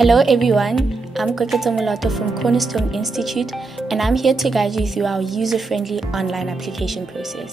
Hello everyone, I'm Koketa Mulato from Cornerstone Institute and I'm here to guide you through our user-friendly online application process.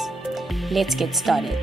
Let's get started.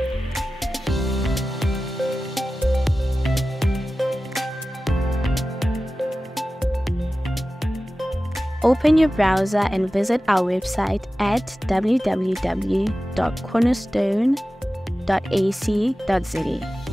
Open your browser and visit our website at www.cornerstone.ac.za.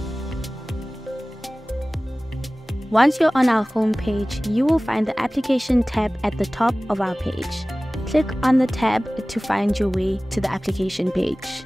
Once you're on our homepage, you will find the application tab at the top of our page. Click on the tab to find your way to the application page.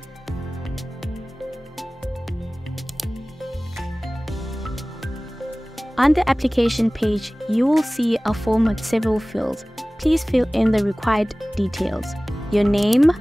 On the application page, you will see a form with several fields. Please fill in the required details. Your name,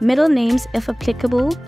middle names if applicable,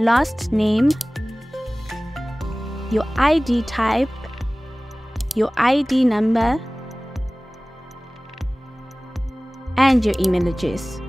last name, your ID type, your ID number, and your email address.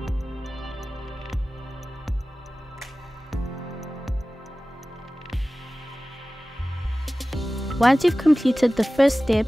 Once you've completed the first step,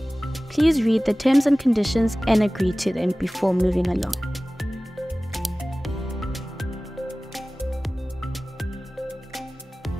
please read the terms and conditions and agree to them before moving along.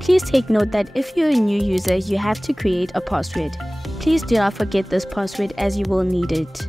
Please take note that if you're a new user, you have to create a password. Please do not forget this password as you will need it.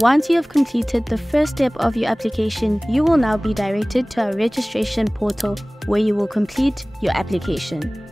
Once you have completed the first step of your application, you will now be directed to a registration portal where you will complete your application.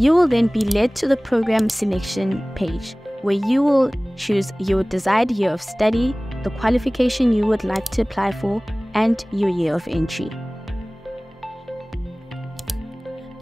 You will then be led to the program selection page where you will choose your desired year of study, the qualification you would like to apply for, and your year of entry.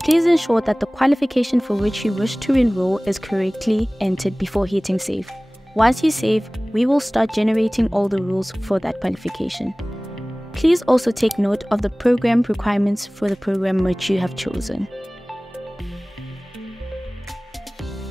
Please ensure that the qualification for which you wish to enroll is correctly entered before hitting save. Once you save, we will start generating all the rules for that qualification. Please also take note of the program requirements for the program which you have chosen.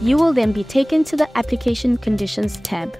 You will then be taken to the Application Conditions tab.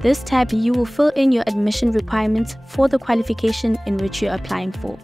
This tab, you will fill in your admission requirements for the qualification in which you're applying for.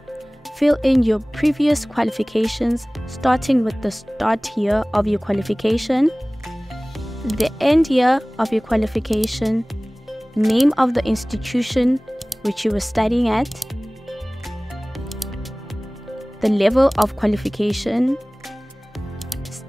Fill in your previous qualifications, starting with the start year of your qualification, the end year of your qualification, name of the institution which you were studying at, the level of qualification,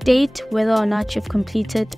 state whether or not you've completed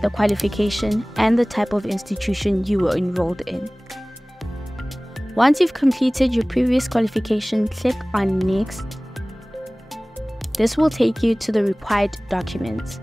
the qualification and the type of institution you were enrolled in. Once you've completed your previous qualification, click on Next. This will take you to the required documents.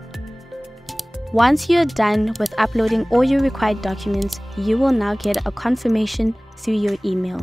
Once you're done with uploading all your required documents, you will now get a confirmation through your email.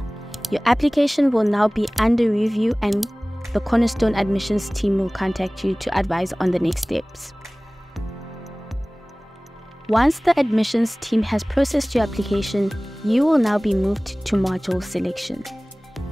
Your application will now be under review and the Cornerstone admissions team will contact you to advise on the next steps. Once the admissions team has processed your application, you will now be moved to module selection.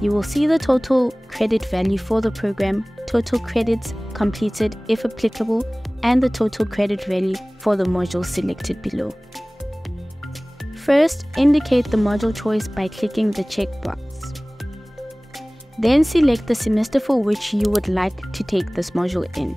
You will see the total credit value for the program, total credits completed if applicable, and the total credit value for the module selected below. First, indicate the module choice by clicking the checkbox. Then select the semester for which you would like to take this module in.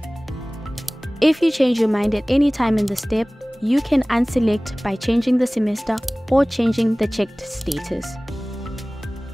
If you change your mind at any time in the step, you can unselect by changing the semester or changing the checked status.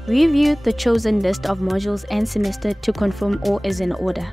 Review the chosen list of modules and semester to confirm all is in order.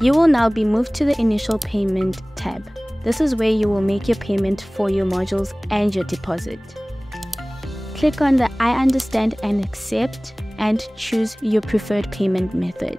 You will now be moved to the Initial Payment tab. This is where you will make your payment for your modules and your deposit click on the I understand and accept and choose your preferred payment method.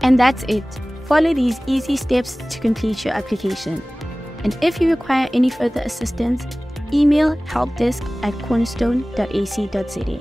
And that's it. Follow these easy steps to complete your application. And if you require any further assistance, email helpdesk at cornerstone.ac.za.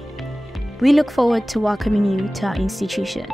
We look forward to welcoming you to our institution.